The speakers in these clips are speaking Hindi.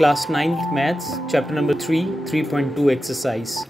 Class 9th Maths, Chapter number 3, 3.2 exercise.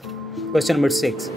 Question number 6.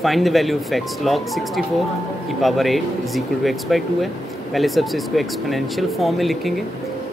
Find the value of x. Log 64 की power eight is equal to X by two है पहले सबसे इसको एक्सपोनेंशियल फॉर्म में लिखेंगे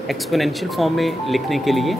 एक्सपोनेंशियल फॉर्म में लिखने के लिए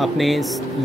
आपने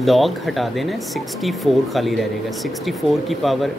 लॉग हटा देना है 64 खाली रह जाएगा सिक्सटी फोर की power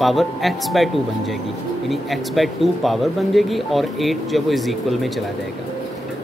power x by two बन जाएगी यानी x बाई टू पावर बन जाएगी और 8 जो वो इज़ इक्वल में चला जाएगा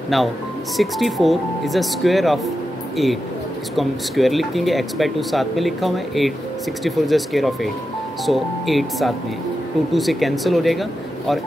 now 64 is a square of 8 इसको हम स्क्वायर लिखेंगे एक्स बाई टू साथ में लिखा हुआ है 8 64 is a square of eight so eight साथ में टू टू से कैंसिल हो जाएगा और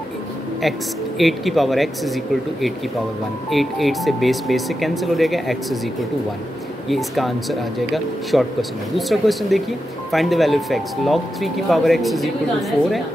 एक्स एट की power X is equal to eight की पावर 1 8 8 से बेस बेस से कैंसिल हो जाएगा X is equal to one ये इसका आंसर आ जाएगा शॉर्ट क्वेश्चन है दूसरा क्वेश्चन देखिए find the value of X log three की power X is equal to four है।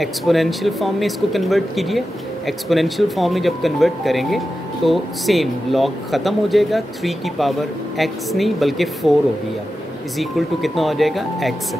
एक्सपोनेंशियल फॉर्म में इसको कन्वर्ट कीजिए। एक्सपोनेंशियल फॉर्म में जब कन्वर्ट करेंगे तो सेम लॉग ख़त्म हो जाएगा थ्री की पावर एक्स नहीं, बल्कि फोर हो गया। इज़ इक्वल टू कितना हो जाएगा? एक्स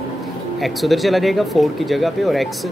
एक्स उधर चला जाएगा फोर की जगह पे, और एक्स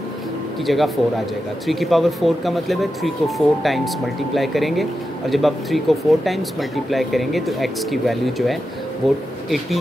की जगह फोर आ जाएगा। थ्री की पावर फोर का मतलब है थ्री को फोर टाइम्स मल्टीप्लाई करेंगे, और जब आप थ्री को फोर टाइम्स मल्टीप्लाई करेंगे तो एक्स की वैल्यू जो है, वो एटी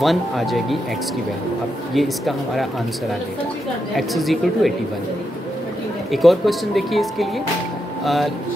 वन आ जाएगी एक्स की वैल्यू अब ये इसका हमारा आंसर आ जाएगा। X is equal to eighty one एक और क्वेश्चन देखिए इसके लिए।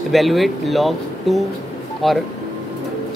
एवेलुएट लॉग टू और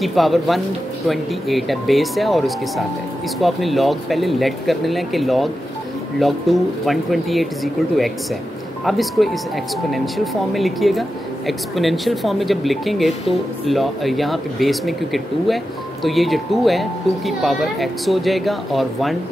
की पावर वन ट्वेंटी एट है बेस है और उसके साथ है। इसको आपने लॉग पहले लेट कर लेना है कि log log two one twenty eight is equal to X है। अब इसको इस एक्सपोनेंशियल फॉर्म में लिखिएगा। एक्सपोनेंशियल फॉर्म में जब लिखेंगे तो लॉ यहाँ पे बेस में क्योंकि टू है तो ये जो टू है टू की पावर एक्स हो जाएगा और one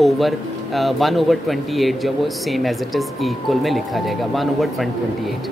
over one over twenty eight जो वो same as it is equal में लिखा जाएगा। One over one twenty eight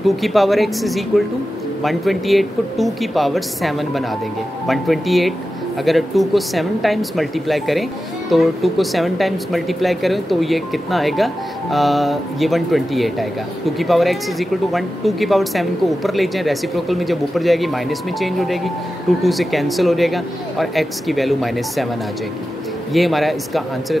two की power X is equal to one twenty eight को टू की पावर सेवन बना देंगे। वन ट्वेंटी एट अगर टू को सेवन टाइम्स मल्टीप्लाई करें तो टू को सेवन टाइम्स मल्टीप्लाई करें तो ये कितना आएगा? आ, ये वन ट्वेंटी एट आएगा। टू की power X is equal to one two की पावर सेवन को ऊपर ले जाएँ रेसिप्रोकल में जब ऊपर जाएगी माइनस में चेंज हो जाएगी टू टू से कैंसिल हो जाएगा और एक्स की वैल्यू माइनस सेवन आ जाएगी। ये हमारा इसका आंसर है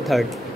थर्ड